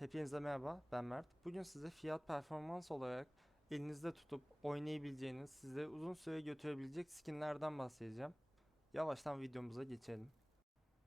Hepinize merhaba, ben Mert. Bugün size fiyat performans olarak elinizde tutup oynayabileceğiniz, size uzun süre götürebilecek skinlerden bahsedeceğim. Yavaştan videomuza geçelim.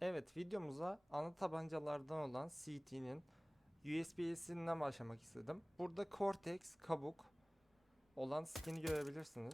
Evet, videomuza ana tabancalardan olan CT'nin USB'sinden başlamak istedim. Burada Cortex kabuk olan skin'i görebilirsiniz.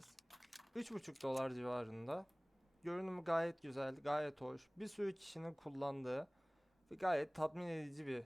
3,5 dolar civarında. Görünümü gayet güzel, gayet hoş. Bir sürü kişinin kullandığı ve gayet tatmin edici bir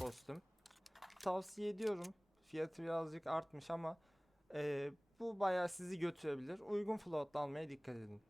kostüm. Tavsiye ediyorum. Fiyatı birazcık artmış ama eee, bu bayağı sizi götürebilir. Uygun floatla almaya dikkat edin.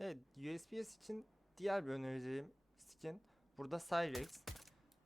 Evet, USPS için diğer bir önereceğim skin burada Cyrex.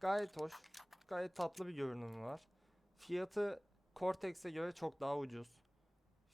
Gayet hoş, gayet tatlı bir görünümü var. Fiyatı Cortex'e göre çok daha ucuz.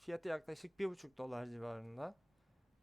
Fiyatı yaklaşık 1,5 dolar civarında.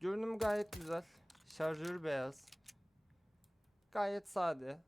Görünümü gayet güzel. Şarjörü beyaz. Gayet sade.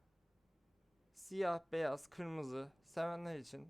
Siyah, beyaz, kırmızı sevenler için.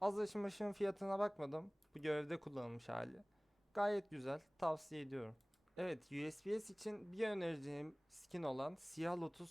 Az ışığın fiyatına bakmadım. Bu görevde kullanılmış hali. Gayet güzel. Tavsiye ediyorum. Evet USPS için bir önereceğim skin olan Siyah Lotus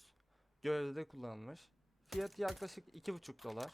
görevde kullanılmış. Fiyatı yaklaşık 2,5 dolar.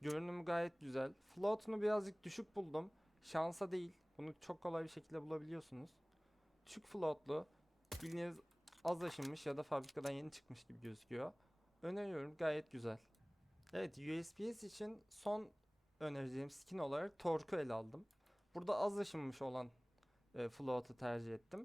Görünümü gayet güzel. Float'unu birazcık düşük buldum. Şansa değil. Bunu çok kolay bir şekilde bulabiliyorsunuz. Düşük floatlu. Bildiğiniz az aşınmış ya da fabrikadan yeni çıkmış gibi gözüküyor. Öneriyorum gayet güzel. Evet USPS için son önereceğim skin olarak Torque'u ele aldım. Burada az aşınmış olan e, float'u tercih ettim.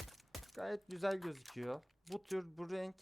Gayet güzel gözüküyor. Bu tür bu renk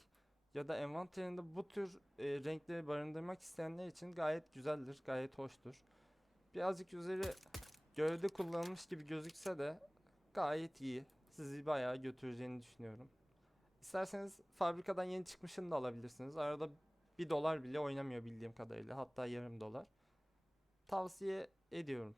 ya da envanterinde bu tür e, renkleri barındırmak isteyenler için gayet güzeldir, gayet hoştur. Birazcık üzeri gövde kullanılmış gibi gözükse de gayet iyi. Sizi bayağı götüreceğini düşünüyorum. İsterseniz fabrikadan yeni çıkmışını da alabilirsiniz. Arada 1 dolar bile oynamıyor bildiğim kadarıyla. Hatta yarım dolar. Tavsiye ediyorum.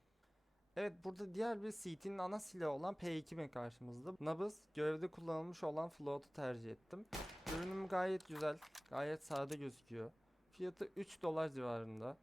Evet burada diğer bir CT'nin ana silahı olan P2000 karşımızda. Nabız görevde kullanılmış olan float'u tercih ettim. Görünümü gayet güzel. Gayet sade gözüküyor. Fiyatı 3 dolar civarında.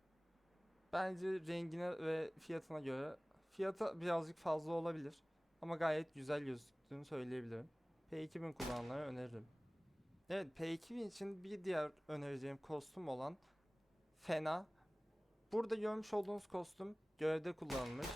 Bence rengine ve fiyatına göre fiyatı birazcık fazla olabilir. Ama gayet güzel gözüktüğünü söyleyebilirim. P2000 kullananlara öneririm. Evet P2000 için bir diğer önereceğim kostüm olan Fena. Burada görmüş olduğunuz kostüm görevde kullanılmış.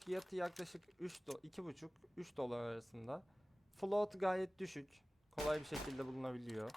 Fiyatı yaklaşık 3 do 2,5 3 dolar arasında. Float gayet düşük. Kolay bir şekilde bulunabiliyor.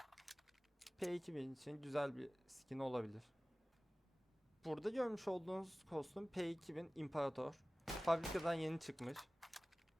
P2000 için güzel bir skin olabilir. Burada görmüş olduğunuz kostüm P2000 İmparator. Fabrikadan yeni çıkmış.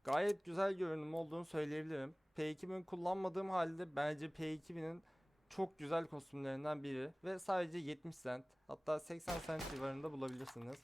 Gayet güzel görünüm olduğunu söyleyebilirim. P2000 kullanmadığım halde bence P2000'in çok güzel kostümlerinden biri ve sadece 70 cent hatta 80 cent civarında bulabilirsiniz.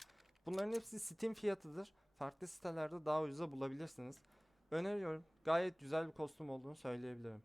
Bunların hepsi Steam fiyatıdır. Farklı sitelerde daha ucuza bulabilirsiniz. Öneriyorum. Gayet güzel bir kostüm olduğunu söyleyebilirim.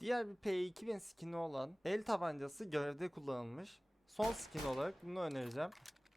Diğer bir P2000 skin'i olan el tabancası görevde kullanılmış. Son skin olarak bunu önereceğim.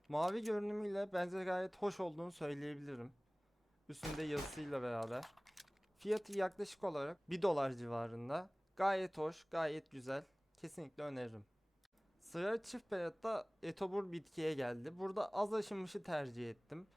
Mavi görünümüyle bence gayet hoş olduğunu söyleyebilirim. Üstünde yazısıyla beraber. Fiyatı yaklaşık olarak 1 dolar civarında. Gayet hoş, gayet güzel. Kesinlikle öneririm. Sıra çift beyatta etobur bitkiye geldi. Burada az aşınmışı tercih ettim.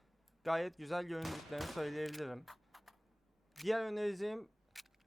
Gayet güzel göründüklerini söyleyebilirim. Diğer önereceğim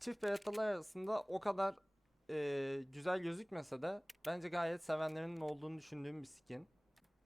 çift beyattalar arasında o kadar eee, güzel gözükmese de bence gayet sevenlerinin olduğunu düşündüğüm bir skin.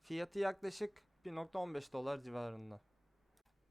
Fiyatı yaklaşık 1.15 dolar civarında.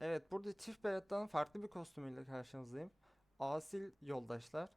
Evet burada çift beyattanın farklı bir kostümüyle karşınızdayım. Asil yoldaşlar.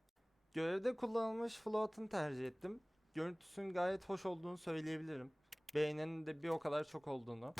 Görevde kullanılmış float'ını tercih ettim. Görüntüsünün gayet hoş olduğunu söyleyebilirim. Beğenenin de bir o kadar çok olduğunu.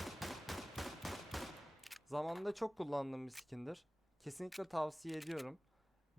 Zamanında çok kullandığım bir skindir. Kesinlikle tavsiye ediyorum.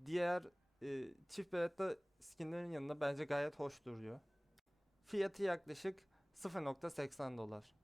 Diğer e, çift beyatta skinlerin yanında bence gayet hoş duruyor. Fiyatı yaklaşık 0.80 dolar.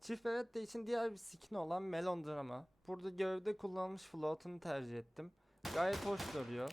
Çift beretta için diğer bir skin olan Melon Drama. Burada gövde kullanılmış float'unu tercih ettim. Gayet hoş duruyor.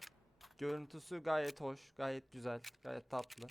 Görüntüsü gayet hoş, gayet güzel, gayet tatlı.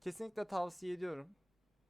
Kesinlikle tavsiye ediyorum.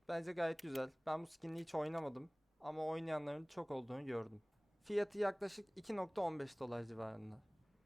Bence gayet güzel. Ben bu skin'i hiç oynamadım ama oynayanların çok olduğunu gördüm. Fiyatı yaklaşık 2.15 dolar civarında.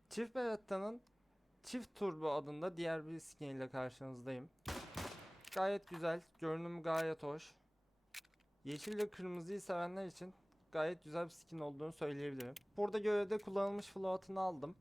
Çift Beretta'nın Çift Turbo adında diğer bir skin ile karşınızdayım. Gayet güzel, görünümü gayet hoş. Yeşil ve kırmızıyı sevenler için gayet güzel bir skin olduğunu söyleyebilirim. Burada görevde kullanılmış float'ını aldım.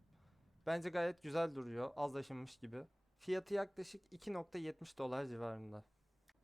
Bence gayet güzel duruyor, az aşınmış gibi. Fiyatı yaklaşık 2.70 dolar civarında.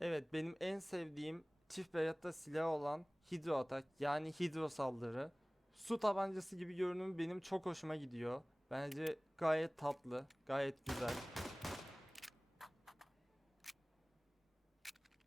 Evet benim en sevdiğim çift beyatta silah olan hidro atak yani hidro saldırı. Su tabancası gibi görünümü benim çok hoşuma gidiyor. Bence gayet tatlı, gayet güzel.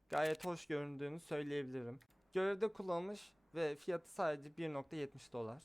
Gayet hoş göründüğünü söyleyebilirim. Görevde kullanılmış ve fiyatı sadece 1.70 dolar.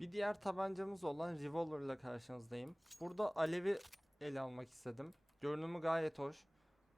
Bir diğer tabancamız olan Revolver ile karşınızdayım. Burada Alev'i ele almak istedim. Görünümü gayet hoş.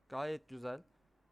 Gayet güzel.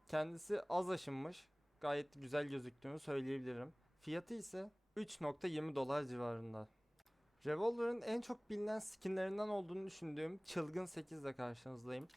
Kendisi az aşınmış. Gayet güzel gözüktüğünü söyleyebilirim. Fiyatı ise 3.20 dolar civarında. Revolver'ın en çok bilinen skinlerinden olduğunu düşündüğüm Çılgın 8 ile karşınızdayım.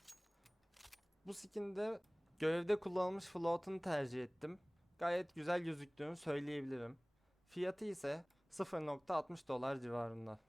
Bu skinde görevde kullanılmış float'unu tercih ettim. Gayet güzel gözüktüğünü söyleyebilirim. Fiyatı ise 0.60 dolar civarında.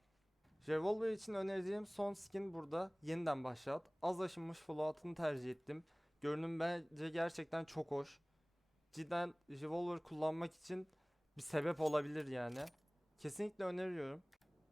Revolver için önereceğim son skin burada yeniden başlat. Az aşınmış float'ını tercih ettim. Görünüm bence gerçekten çok hoş. Cidden Revolver kullanmak için bir sebep olabilir yani. Kesinlikle öneriyorum.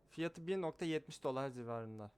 Fiyatı 1.70 dolar civarında.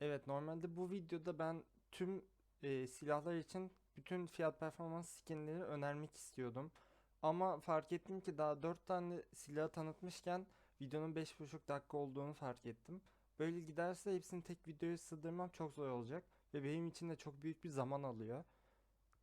Evet normalde bu videoda ben tüm e, silahlar için bütün fiyat performans skinleri önermek istiyordum. Ama fark ettim ki daha 4 tane silah tanıtmışken videonun 5.5 dakika olduğunu fark ettim. Böyle giderse hepsini tek videoya sığdırmam çok zor olacak ve benim için de çok büyük bir zaman alıyor.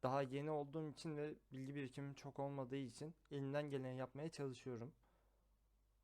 Daha yeni olduğum için ve bilgi birikimim çok olmadığı için elimden geleni yapmaya çalışıyorum.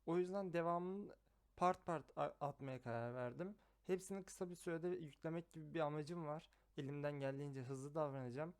O yüzden devamını part part atmaya karar verdim. Hepsini kısa bir sürede yüklemek gibi bir amacım var. Elimden geldiğince hızlı davranacağım.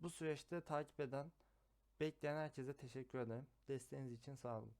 Bu süreçte takip eden, bekleyen herkese teşekkür ederim. Desteğiniz için sağ olun.